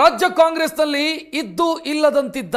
ರಾಜ್ಯ ಕಾಂಗ್ರೆಸ್ನಲ್ಲಿ ಇದ್ದು ಇಲ್ಲದಂತಿದ್ದ,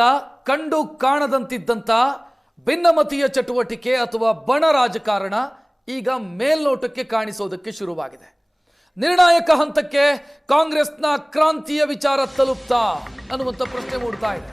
ಕಂಡು ಕಾಣದಂತಿದ್ದಂಥ ಭಿನ್ನಮತೀಯ ಚಟುವಟಿಕೆ ಅಥವಾ ಬಣ ರಾಜಕಾರಣ ಈಗ ಮೇಲ್ನೋಟಕ್ಕೆ ಕಾಣಿಸೋದಕ್ಕೆ ಶುರುವಾಗಿದೆ. ನಿರ್ಣಾಯಕ ಹಂತಕ್ಕೆ ಕಾಂಗ್ರೆಸ್ನ ಕ್ರಾಂತಿಯ ವಿಚಾರ ತಲುಪ್ತಾ ಅನ್ನುವಂಥ ಪ್ರಶ್ನೆ ಮೂಡ್ತಾ ಇದೆ.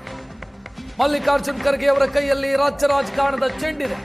ಮಲ್ಲಿಕಾರ್ಜುನ್ ಖರ್ಗೆ ಅವರ ಕೈಯಲ್ಲಿ ರಾಜ್ಯ ರಾಜಕಾರಣದ ಚೆಂಡಿದೆ.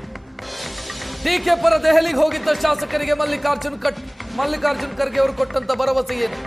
ಟೀಕೆ ಪರ ದೆಹಲಿಗೆ ಹೋಗಿದ್ದ ಶಾಸಕರಿಗೆ ಮಲ್ಲಿಕಾರ್ಜುನ್ ಕಟ್, ಮಲ್ಲಿಕಾರ್ಜುನ್ ಖರ್ಗೆ ಅವರು ಕೊಟ್ಟಂತ ಭರವಸೆ ಏನು?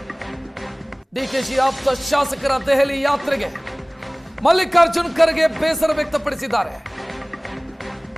ಡಿಕೆಶಿ ಆಪ್ತ ಶಾಸಕರ ದೆಹಲಿ ಯಾತ್ರೆಗೆ ಮಲ್ಲಿಕಾರ್ಜುನ್ ಖರ್ಗೆ ಬೇಸರ ವ್ಯಕ್ತಪಡಿಸಿದ್ದಾರೆ.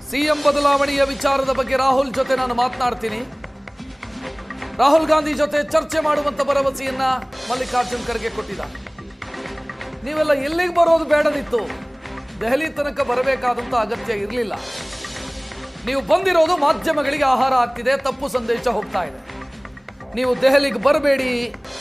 ಸಿಎಂ ಬದಲಾವಣೆಯ ವಿಚಾರದ ಬಗ್ಗೆ ರಾಹುಲ್ ಜೊತೆ ನಾನು ಮಾತನಾಡ್ತೀನಿ. ರಾಹುಲ್ ಗಾಂಧಿ ಜೊತೆ ಚರ್ಚೆ ಮಾಡುವಂತ ಭರವಸೆಯನ್ನ ಮಲ್ಲಿಕಾರ್ಜುನ್ ಖರ್ಗೆ ಕೊಟ್ಟಿದ್ದಾರೆ. ನೀವೆಲ್ಲ ಎಲ್ಲಿಗೆ ಬರೋದು ಬೇಡದಿತ್ತು. ದೆಹಲಿ ತನಕ ಬರಬೇಕಾದಂತ ಅಗತ್ಯ ಇರಲಿಲ್ಲ. ನೀವು ಬಂದಿರೋದು ಮಾಧ್ಯಮಗಳಿಗೆ ಆಹಾರ ಆಗ್ತಿದೆ, ತಪ್ಪು ಸಂದೇಶ ಹೋಗ್ತಾ ಇದೆ. ನೀವು ದೆಹಲಿಗೆ ಬರಬೇಡಿ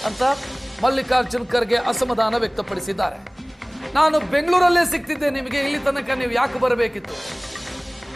ಅಂತ ಮಲ್ಲಿಕಾರ್ಜುನ್ ಖರ್ಗೆ ಅಸಮಾಧಾನ ವ್ಯಕ್ತಪಡಿಸಿದ್ದಾರೆ. ನಾನು ಬೆಂಗಳೂರಲ್ಲೇ ಸಿಗ್ತಿದ್ದೆ ನಿಮಗೆ ಇಲ್ಲಿ ತನಕ ನೀವು ಯಾಕೆ ಬರಬೇಕಿತ್ತು?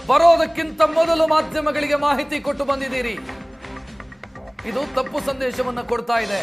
ಬರೋದಕ್ಕಿಂತ ಮೊದಲು ಮಾಧ್ಯಮಗಳಿಗೆ ಮಾಹಿತಿ ಕೊಟ್ಟು ಬಂದಿದ್ದೀರಿ. ಇದು ತಪ್ಪು ಸಂದೇಶವನ್ನು ಕೊಡ್ತಾ ಇದೆ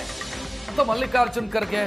ಅಂತ ಮಲ್ಲಿಕಾರ್ಜುನ್ ಖರ್ಗೆ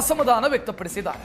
ಅಸಮಾಧಾನ ವ್ಯಕ್ತಪಡಿಸಿದ್ದಾರೆ.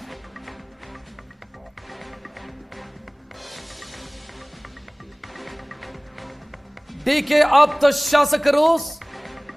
ಡಿಕೆ ಆಪ್ತ ಶಾಸಕರು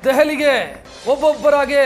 ದೆಹಲಿಗೆ ಒಬ್ಬೊಬ್ಬರಾಗೆ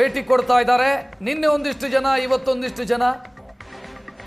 ಭೇಟಿ ಕೊಡ್ತಾ ಇದ್ದಾರೆ. ನಿನ್ನೆ ಒಂದಿಷ್ಟು ಜನ, ಇವತ್ತೊಂದಿಷ್ಟು ಜನ.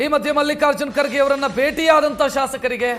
ಈ ಮಧ್ಯೆ ಮಲ್ಲಿಕಾರ್ಜುನ ಖರ್ಗೆ ಅವರನ್ನ ಭೇಟಿಯಾದಂಥ ಶಾಸಕರಿಗೆ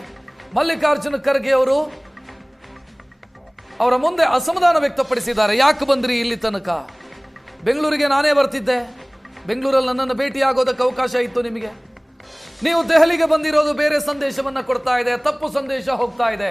ಮಲ್ಲಿಕಾರ್ಜುನ ಖರ್ಗೆ ಅವರು ಅವರ ಮುಂದೆ ಅಸಮಾಧಾನ ವ್ಯಕ್ತಪಡಿಸಿದ್ದಾರೆ. ಯಾಕೆ ಬಂದ್ರಿ ಇಲ್ಲಿ ತನಕ? ಬೆಂಗಳೂರಿಗೆ ನಾನೇ ಬರ್ತಿದ್ದೆ. ಬೆಂಗಳೂರಲ್ಲಿ ನನ್ನನ್ನು ಭೇಟಿಯಾಗೋದಕ್ಕೆ ಅವಕಾಶ ಇತ್ತು ನಿಮಗೆ. ನೀವು ದೆಹಲಿಗೆ ಬಂದಿರೋದು ಬೇರೆ ಸಂದೇಶವನ್ನು ಕೊಡ್ತಾ ಇದೆ, ತಪ್ಪು ಸಂದೇಶ ಹೋಗ್ತಾ ಇದೆ.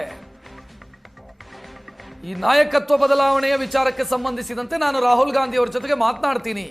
ಈ ನಾಯಕತ್ವ ಬದಲಾವಣೆಯ ವಿಚಾರಕ್ಕೆ ಸಂಬಂಧಿಸಿದಂತೆ ನಾನು ರಾಹುಲ್ ಗಾಂಧಿ ಅವರ ಜೊತೆಗೆ ಮಾತನಾಡ್ತೀನಿ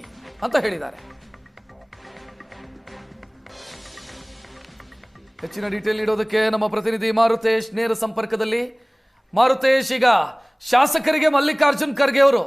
ಅಂತ ಹೇಳಿದ್ದಾರೆ. ಹೆಚ್ಚಿನ ಡೀಟೇಲ್ ನೀಡೋದಕ್ಕೆ ನಮ್ಮ ಪ್ರತಿನಿಧಿ ಮಾರುತೇಶ್ ನೇರ ಸಂಪರ್ಕದಲ್ಲಿ. ಮಾರುತೇಶ್, ಈಗ ಶಾಸಕರಿಗೆ ಮಲ್ಲಿಕಾರ್ಜುನ್ ಖರ್ಗೆ ಅವರು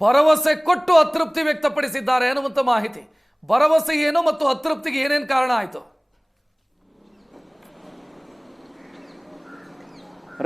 ಭರವಸೆ ಕೊಟ್ಟು ಅತೃಪ್ತಿ ವ್ಯಕ್ತಪಡಿಸಿದ್ದಾರೆ ಅನ್ನುವಂಥ ಮಾಹಿತಿ. ಭರವಸೆ ಏನು ಮತ್ತು ಅತೃಪ್ತಿಗೆ ಏನೇನು ಕಾರಣ ಆಯಿತು?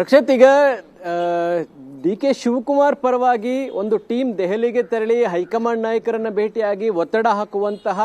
ರಕ್ಷತ್ ಈಗ ಡಿ ಕೆ ಶಿವಕುಮಾರ್ ಪರವಾಗಿ ಒಂದು ಟೀಮ್ ದೆಹಲಿಗೆ ತೆರಳಿ ಹೈಕಮಾಂಡ್ ನಾಯಕರನ್ನ ಭೇಟಿಯಾಗಿ ಒತ್ತಡ ಹಾಕುವಂತಹ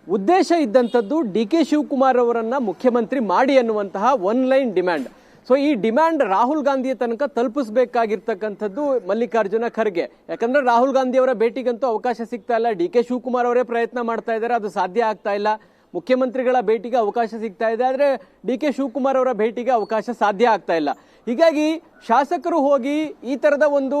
ಉದ್ದೇಶ ಇದ್ದಂಥದ್ದು ಡಿ ಕೆ ಶಿವಕುಮಾರ್ ಅವರನ್ನ ಮುಖ್ಯಮಂತ್ರಿ ಮಾಡಿ ಅನ್ನುವಂತಹ ಒನ್ ಲೈನ್ ಡಿಮ್ಯಾಂಡ್ ಸೊ ಈ ಡಿಮ್ಯಾಂಡ್ ರಾಹುಲ್ ಗಾಂಧಿಯ ತನಕ ತಲುಪಿಸಬೇಕಾಗಿರ್ತಕ್ಕಂಥದ್ದು ಮಲ್ಲಿಕಾರ್ಜುನ ಖರ್ಗೆ. ಯಾಕಂದ್ರೆ ರಾಹುಲ್ ಗಾಂಧಿ ಅವರ ಭೇಟಿಗಂತೂ ಅವಕಾಶ ಸಿಗ್ತಾ ಇಲ್ಲ. ಡಿ ಕೆ ಶಿವಕುಮಾರ್ ಅವರೇ ಪ್ರಯತ್ನ ಮಾಡ್ತಾ ಇದ್ದಾರೆ. ಅದು ಸಾಧ್ಯ ಆಗ್ತಾ ಇಲ್ಲ. ಮುಖ್ಯಮಂತ್ರಿಗಳ ಭೇಟಿಗೆ ಅವಕಾಶ ಸಿಗ್ತಾ ಇದೆ, ಆದರೆ ಡಿ ಕೆ ಶಿವಕುಮಾರ್ ಅವರ ಭೇಟಿಗೆ ಅವಕಾಶ ಸಾಧ್ಯ ಆಗ್ತಾ ಇಲ್ಲ. ಹೀಗಾಗಿ ಶಾಸಕರು ಹೋಗಿ ಈ ಥರದ ಒಂದು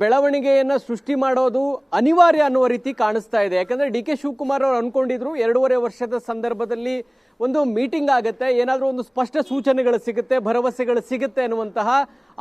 ಬೆಳವಣಿಗೆಯನ್ನು ಸೃಷ್ಟಿ ಮಾಡೋದು ಅನಿವಾರ್ಯ ಅನ್ನುವ ರೀತಿ ಕಾಣಿಸ್ತಾ ಇದೆ. ಯಾಕಂದರೆ ಡಿ ಕೆ ಶಿವಕುಮಾರ್ ಅವರು ಅನ್ಕೊಂಡಿದ್ರು, ಎರಡೂವರೆ ವರ್ಷದ ಸಂದರ್ಭದಲ್ಲಿ ಒಂದು ಮೀಟಿಂಗ್ ಆಗುತ್ತೆ, ಏನಾದರೂ ಒಂದು ಸ್ಪಷ್ಟ ಸೂಚನೆಗಳು ಸಿಗುತ್ತೆ, ಭರವಸೆಗಳು ಸಿಗುತ್ತೆ ಅನ್ನುವಂತಹ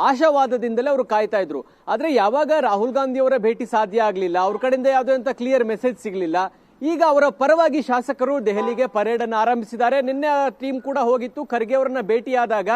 ಆಶಾವಾದದಿಂದಲೇ ಅವರು ಕಾಯ್ತಾ ಇದ್ರು. ಆದರೆ ಯಾವಾಗ ರಾಹುಲ್ ಗಾಂಧಿ ಅವರ ಭೇಟಿ ಸಾಧ್ಯ ಆಗಲಿಲ್ಲ, ಅವ್ರ ಕಡೆಯಿಂದ ಯಾವುದೇ ಅಂತ ಕ್ಲಿಯರ್ ಮೆಸೇಜ್ ಸಿಗಲಿಲ್ಲ ಈಗ ಅವರ ಪರವಾಗಿ ಶಾಸಕರು ದೆಹಲಿಗೆ ಪರೇಡ್ ಅನ್ನು ಆರಂಭಿಸಿದ್ದಾರೆ. ನಿನ್ನೆ ಟೀಮ್ ಕೂಡ ಹೋಗಿತ್ತು. ಖರ್ಗೆ ಅವರನ್ನ ಭೇಟಿಯಾದಾಗ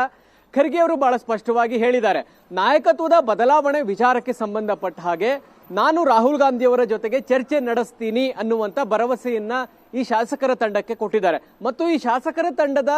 ಖರ್ಗೆ ಅವರು ಬಹಳ ಸ್ಪಷ್ಟವಾಗಿ ಹೇಳಿದ್ದಾರೆ. ನಾಯಕತ್ವದ ಬದಲಾವಣೆ ವಿಚಾರಕ್ಕೆ ಸಂಬಂಧಪಟ್ಟ ಹಾಗೆ ನಾನು ರಾಹುಲ್ ಗಾಂಧಿ ಅವರ ಜೊತೆಗೆ ಚರ್ಚೆ ನಡೆಸ್ತೀನಿ ಅನ್ನುವಂತ ಭರವಸೆಯನ್ನ ಈ ಶಾಸಕರ ತಂಡಕ್ಕೆ ಕೊಟ್ಟಿದ್ದಾರೆ. ಮತ್ತು ಈ ಶಾಸಕರ ತಂಡದ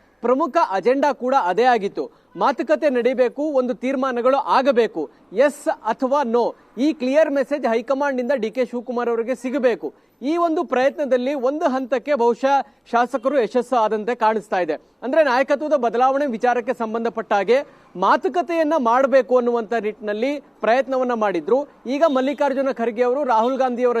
ಪ್ರಮುಖ ಅಜೆಂಡಾ ಕೂಡ ಅದೇ ಆಗಿತ್ತು. ಮಾತುಕತೆ ನಡೀಬೇಕು, ಒಂದು ತೀರ್ಮಾನಗಳು ಆಗಬೇಕು. ಎಸ್ ಅಥವಾ ನೋ. ಈ ಕ್ಲಿಯರ್ ಮೆಸೇಜ್ ಹೈಕಮಾಂಡ್ನಿಂದ ಡಿ ಕೆ ಶಿವಕುಮಾರ್ ಅವರಿಗೆ ಸಿಗಬೇಕು. ಈ ಒಂದು ಪ್ರಯತ್ನದಲ್ಲಿ ಒಂದು ಹಂತಕ್ಕೆ ಬಹುಶಃ ಶಾಸಕರು ಯಶಸ್ಸು ಆದಂತೆ ಕಾಣಿಸ್ತಾ ಇದೆ. ಅಂದ್ರೆ ನಾಯಕತ್ವದ ಬದಲಾವಣೆ ವಿಚಾರಕ್ಕೆ ಸಂಬಂಧಪಟ್ಟ ಹಾಗೆ ಮಾತುಕತೆಯನ್ನ ಮಾಡಬೇಕು ಅನ್ನುವಂತ ನಿಟ್ಟಿನಲ್ಲಿ ಪ್ರಯತ್ನವನ್ನ ಮಾಡಿದ್ರು. ಈಗ ಮಲ್ಲಿಕಾರ್ಜುನ ಖರ್ಗೆ ಅವರು, ರಾಹುಲ್ ಗಾಂಧಿ ಅವರ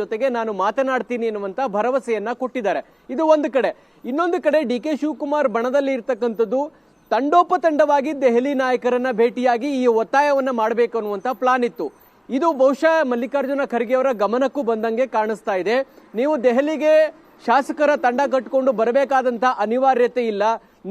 ಜೊತೆಗೆ ನಾನು ಮಾತನಾಡ್ತೀನಿ ಎನ್ನುವಂತ ಭರವಸೆಯನ್ನ ಕೊಟ್ಟಿದ್ದಾರೆ. ಇದು ಒಂದು ಕಡೆ. ಇನ್ನೊಂದು ಕಡೆ ಡಿ ಕೆ ಶಿವಕುಮಾರ್ ಬಣದಲ್ಲಿ ಇರ್ತಕ್ಕಂಥದ್ದು ತಂಡೋಪತಂಡವಾಗಿ ದೆಹಲಿ ನಾಯಕರನ್ನ ಭೇಟಿಯಾಗಿ ಈ ಒತ್ತಾಯವನ್ನ ಮಾಡಬೇಕು ಅನ್ನುವಂತ ಪ್ಲಾನ್ ಇತ್ತು. ಇದು ಬಹುಶಃ ಮಲ್ಲಿಕಾರ್ಜುನ ಖರ್ಗೆ ಅವರ ಗಮನಕ್ಕೂ ಬಂದಂಗೆ ಕಾಣಿಸ್ತಾ ಇದೆ. ನೀವು ದೆಹಲಿಗೆ ಶಾಸಕರ ತಂಡ ಕಟ್ಕೊಂಡು ಬರಬೇಕಾದಂತ ಅನಿವಾರ್ಯತೆ ಇಲ್ಲ.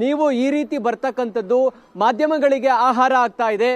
ನೀವು ಈ ರೀತಿ ಬರ್ತಕ್ಕಂಥದ್ದು ಮಾಧ್ಯಮಗಳಿಗೆ ಆಹಾರ ಆಗ್ತಾ ಇದೆ.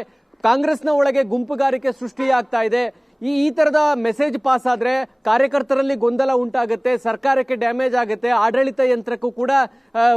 ಕಾಂಗ್ರೆಸ್ನ ಒಳಗೆ ಗುಂಪುಗಾರಿಕೆ ಸೃಷ್ಟಿಯಾಗ್ತಾ ಇದೆ. ಈ ಈ ತರದ ಮೆಸೇಜ್ ಪಾಸ್ ಆದ್ರೆ ಕಾರ್ಯಕರ್ತರಲ್ಲಿ ಗೊಂದಲ ಉಂಟಾಗುತ್ತೆ, ಸರ್ಕಾರಕ್ಕೆ ಡ್ಯಾಮೇಜ್ ಆಗುತ್ತೆ, ಆಡಳಿತ ಯಂತ್ರಕ್ಕೂ ಕೂಡ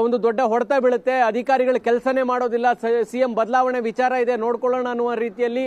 ಒಂದು ದೊಡ್ಡ ಹೊಡೆತ ಬೀಳುತ್ತೆ. ಅಧಿಕಾರಿಗಳು ಕೆಲಸನೇ ಮಾಡೋದಿಲ್ಲ. ಸಿಎಂ ಬದಲಾವಣೆ ವಿಚಾರ ಇದೆ, ನೋಡ್ಕೊಳ್ಳೋಣ ಅನ್ನುವ ರೀತಿಯಲ್ಲಿ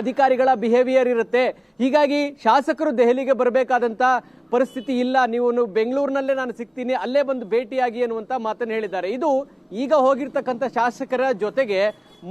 ಅಧಿಕಾರಿಗಳ ಬಿಹೇವಿಯರ್ ಇರುತ್ತೆ. ಹೀಗಾಗಿ ಶಾಸಕರು ದೆಹಲಿಗೆ ಬರಬೇಕಾದಂತ ಪರಿಸ್ಥಿತಿ ಇಲ್ಲ. ನೀವು ಬೆಂಗಳೂರಿನಲ್ಲೇ ನಾನು ಸಿಗ್ತೀನಿ, ಅಲ್ಲೇ ಬಂದು ಭೇಟಿಯಾಗಿ ಅನ್ನುವಂತ ಮಾತನ್ನು ಹೇಳಿದ್ದಾರೆ. ಇದು ಈಗ ಹೋಗಿರ್ತಕ್ಕಂಥ ಶಾಸಕರ ಜೊತೆಗೆ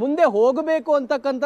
ಮುಂದೆ ಹೋಗಬೇಕು ಅಂತಕ್ಕಂಥ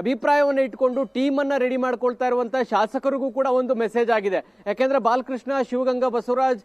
ಅಭಿಪ್ರಾಯವನ್ನು ಇಟ್ಕೊಂಡು ಟೀಮನ್ನು ರೆಡಿ ಮಾಡ್ಕೊಳ್ತಾ ಇರುವಂಥ ಶಾಸಕರಿಗೂ ಕೂಡ ಒಂದು ಮೆಸೇಜ್ ಆಗಿದೆ. ಯಾಕೆಂದರೆ ಬಾಲಕೃಷ್ಣ, ಶಿವಗಂಗಾ, ಬಸವರಾಜ್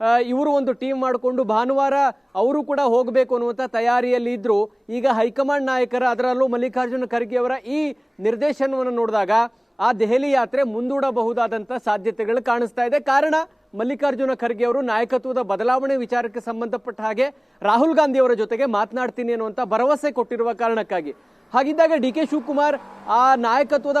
ಇವರು ಒಂದು ಟೀಮ್ ಮಾಡಿಕೊಂಡು ಭಾನುವಾರ ಅವರು ಕೂಡ ಹೋಗಬೇಕು ಅನ್ನುವಂಥ ತಯಾರಿಯಲ್ಲಿ ಇದ್ದರು ಈಗ ಹೈಕಮಾಂಡ್ ನಾಯಕರ ಅದರಲ್ಲೂ ಮಲ್ಲಿಕಾರ್ಜುನ ಖರ್ಗೆ ಅವರ ಈ ನಿರ್ದೇಶನವನ್ನು ನೋಡಿದಾಗ ಆ ದೆಹಲಿ ಯಾತ್ರೆ ಮುಂದೂಡಬಹುದಾದಂಥ ಸಾಧ್ಯತೆಗಳು ಕಾಣಿಸ್ತಾ ಇದೆ. ಕಾರಣ ಮಲ್ಲಿಕಾರ್ಜುನ ಖರ್ಗೆ ಅವರು ನಾಯಕತ್ವದ ಬದಲಾವಣೆ ವಿಚಾರಕ್ಕೆ ಸಂಬಂಧಪಟ್ಟ ಹಾಗೆ ರಾಹುಲ್ ಗಾಂಧಿ ಅವರ ಜೊತೆಗೆ ಮಾತನಾಡ್ತೀನಿ ಅನ್ನುವಂಥ ಭರವಸೆ ಕೊಟ್ಟಿರುವ ಕಾರಣಕ್ಕಾಗಿ. ಹಾಗಿದ್ದಾಗ ಡಿ ಕೆ ಶಿವಕುಮಾರ್ ಆ ನಾಯಕತ್ವದ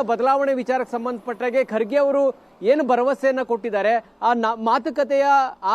ಬದಲಾವಣೆ ವಿಚಾರಕ್ಕೆ ಸಂಬಂಧಪಟ್ಟಾಗೆ ಖರ್ಗೆ ಅವರು ಏನು ಭರವಸೆಯನ್ನ ಕೊಟ್ಟಿದ್ದಾರೆ, ಆ ಮಾತುಕತೆಯ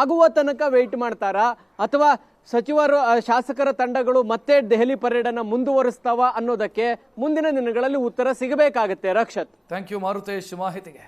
ಆಗುವ ತನಕ ವೆಯ್ಟ್ ಮಾಡ್ತಾರಾ? ಅಥವಾ ಸಚಿವರು ಶಾಸಕರ ತಂಡಗಳು ಮತ್ತೆ ದೆಹಲಿ ಪರೇಡ್ ಅನ್ನ ಮುಂದುವರಿಸ್ತಾವ ಅನ್ನೋದಕ್ಕೆ ಮುಂದಿನ ದಿನಗಳಲ್ಲಿ ಉತ್ತರ ಸಿಗಬೇಕಾಗುತ್ತೆ. ರಕ್ಷತ್. ಥ್ಯಾಂಕ್ ಯು ಮಾರುತೇಶ್ ಮಾಹಿತಿಗೆ.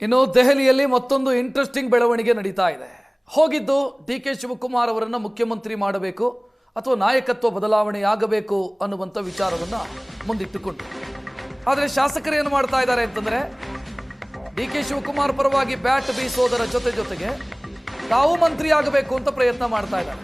ಇನ್ನು ದೆಹಲಿಯಲ್ಲಿ ಮತ್ತೊಂದು ಇಂಟ್ರೆಸ್ಟಿಂಗ್ ಬೆಳವಣಿಗೆ ನಡೀತಾ ಇದೆ. ಹೋಗಿದ್ದು ಡಿ ಕೆ ಶಿವಕುಮಾರ್ ಅವರನ್ನು ಮುಖ್ಯಮಂತ್ರಿ ಮಾಡಬೇಕು. ಅಥವಾ ನಾಯಕತ್ವ ಬದಲಾವಣೆಯಾಗಬೇಕು ಅನ್ನುವಂಥ ವಿಚಾರವನ್ನು ಮುಂದಿಟ್ಟುಕೊಂಡು. ಆದರೆ ಶಾಸಕರು ಏನು ಮಾಡ್ತಾ ಇದ್ದಾರೆ ಅಂತಂದರೆ ಡಿ ಕೆ ಶಿವಕುಮಾರ್ ಪರವಾಗಿ ಬ್ಯಾಟ್ ಬೀಸೋದರ ಜೊತೆ ಜೊತೆಗೆ ತಾವು ಮಂತ್ರಿ ಆಗಬೇಕು ಅಂತ ಪ್ರಯತ್ನ ಮಾಡ್ತಾ ಇದ್ದಾರೆ.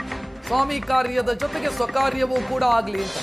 ಸ್ವಾಮಿ ಕಾರ್ಯದ ಜೊತೆಗೆ ಸ್ವಕಾರ್ಯವೂ ಕೂಡ ಆಗಲಿ ಅಂತ.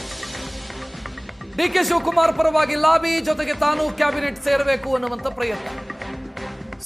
ಡಿ ಕೆ ಶಿವಕುಮಾರ್ ಪರವಾಗಿ ಲಾಬಿ ಜೊತೆಗೆ ತಾನು ಕ್ಯಾಬಿನೆಟ್ ಸೇರಬೇಕು ಅನ್ನುವಂಥ ಪ್ರಯತ್ನ.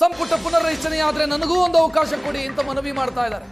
ಸಂಪುಟ ಪುನರ್ರಚನೆ ರಚನೆಯಾದರೆ ನನಗೂ ಒಂದು ಅವಕಾಶ ಕೊಡಿ ಅಂತ ಮನವಿ ಮಾಡ್ತಾ ಇದ್ದಾರೆ.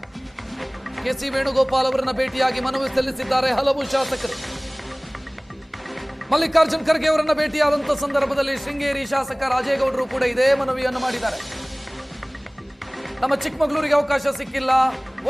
ಕೆ ಸಿ ವೇಣುಗೋಪಾಲ್ ಅವರನ್ನ ಭೇಟಿಯಾಗಿ ಮನವಿ ಸಲ್ಲಿಸಿದ್ದಾರೆ. ಹಲವು ಶಾಸಕರು. ಮಲ್ಲಿಕಾರ್ಜುನ್ ಖರ್ಗೆ ಅವರನ್ನ ಭೇಟಿಯಾದಂಥ ಸಂದರ್ಭದಲ್ಲಿ ಶೃಂಗೇರಿ ಶಾಸಕ ರಾಜೇಗೌಡರು ಕೂಡ ಇದೇ ಮನವಿಯನ್ನು ಮಾಡಿದ್ದಾರೆ. ನಮ್ಮ ಚಿಕ್ಕಮಗಳೂರಿಗೆ ಅವಕಾಶ ಸಿಕ್ಕಿಲ್ಲ.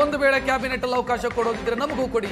ಒಂದು ವೇಳೆ ಕ್ಯಾಬಿನೆಟ್ ಅಲ್ಲಿ ಅವಕಾಶ ಕೊಡೋದಿದ್ರೆ ನಮಗೂ ಕೊಡಿ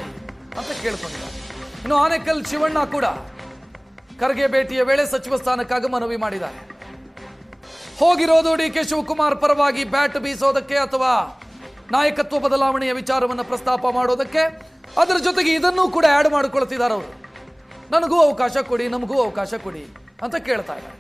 ಅಂತ ಕೇಳ್ಕೊಂಡಿದ್ದಾರೆ. ಇನ್ನು ಆನೇಕಲ್ ಶಿವಣ್ಣ ಕೂಡ ಖರ್ಗೆ ಭೇಟಿಯ ವೇಳೆ ಸಚಿವ ಸ್ಥಾನಕ್ಕಾಗಿ ಮನವಿ ಮಾಡಿದ್ದಾರೆ. ಹೋಗಿರೋದು ಡಿ ಕೆ ಶಿವಕುಮಾರ್ ಪರವಾಗಿ ಬ್ಯಾಟ್ ಬೀಸೋದಕ್ಕೆ ಅಥವಾ ನಾಯಕತ್ವ ಬದಲಾವಣೆಯ ವಿಚಾರವನ್ನು ಪ್ರಸ್ತಾಪ ಮಾಡೋದಕ್ಕೆ ಅದರ ಜೊತೆಗೆ ಇದನ್ನೂ ಕೂಡ ಆ್ಯಡ್ ಮಾಡಿಕೊಳ್ತಿದ್ದಾರೆ ಅವರು. ನನಗೂ ಅವಕಾಶ ಕೊಡಿ, ನಮಗೂ ಅವಕಾಶ ಕೊಡಿ ಅಂತ ಕೇಳ್ತಾ ಇದ್ದಾರೆ.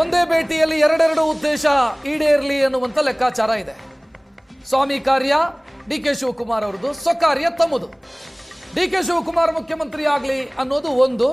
ಒಂದೇ ಭೇಟಿಯಲ್ಲಿ ಎರಡೆರಡು ಉದ್ದೇಶ ಈಡೇರಲಿ ಎನ್ನುವಂಥ ಲೆಕ್ಕಾಚಾರ ಇದೆ. ಸ್ವಾಮಿ ಕಾರ್ಯ, ಡಿ ಕೆ ಶಿವಕುಮಾರ್ ಅವರದು ಸ್ವಕಾರ್ಯ ತಮ್ಮದು. ಡಿ ಕೆ ಶಿವಕುಮಾರ್ ಮುಖ್ಯಮಂತ್ರಿ ಆಗಲಿ ಅನ್ನೋದು ಒಂದು.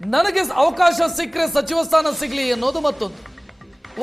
ನನಗೆ ಅವಕಾಶ ಸಿಕ್ಕರೆ ಸಚಿವ ಸ್ಥಾನ ಸಿಗಲಿ ಅನ್ನೋದು ಮತ್ತೊಂದು.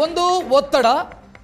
ಒಂದು ಒತ್ತಡ,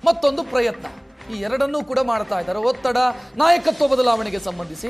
ಮತ್ತೊಂದು ಪ್ರಯತ್ನ. ಈ ಎರಡನ್ನೂ ಕೂಡ ಮಾಡ್ತಾ ಇದ್ದಾರೆ. ಒತ್ತಡ, ನಾಯಕತ್ವ ಬದಲಾವಣೆಗೆ ಸಂಬಂಧಿಸಿ,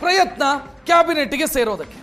ಪ್ರಯತ್ನ ಕ್ಯಾಬಿನೆಟ್ಗೆ ಸೇರೋದಕ್ಕೆ.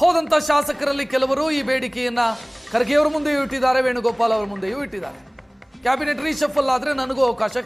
ಹೋದಂಥ ಶಾಸಕರಲ್ಲಿ ಕೆಲವರು ಈ ಬೇಡಿಕೆಯನ್ನು ಖರ್ಗೆಯವರ ಮುಂದೆಯೂ ಇಟ್ಟಿದ್ದಾರೆ, ವೇಣುಗೋಪಾಲ್ ಅವರ ಮುಂದೆಯೂ ಇಟ್ಟಿದ್ದಾರೆ. ಕ್ಯಾಬಿನೆಟ್ ರೀಶಫಲ್ ಆದರೆ ನನಗೂ ಅವಕಾಶ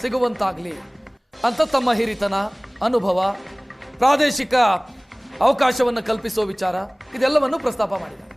ಸಿಗುವಂತಾಗಲಿ ಅಂತ ತಮ್ಮ ಹಿರಿತನ, ಅನುಭವ, ಪ್ರಾದೇಶಿಕ ಅವಕಾಶವನ್ನು ಕಲ್ಪಿಸುವ ವಿಚಾರ ಇದೆಲ್ಲವನ್ನು ಪ್ರಸ್ತಾಪ ಮಾಡಿದ್ದಾರೆ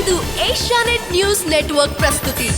ಇದು ಏಷ್ಯಾನೆಟ್ ನ್ಯೂಸ್ ನೆಟ್ವರ್ಕ್ ಪ್ರಸ್ತುತಿ.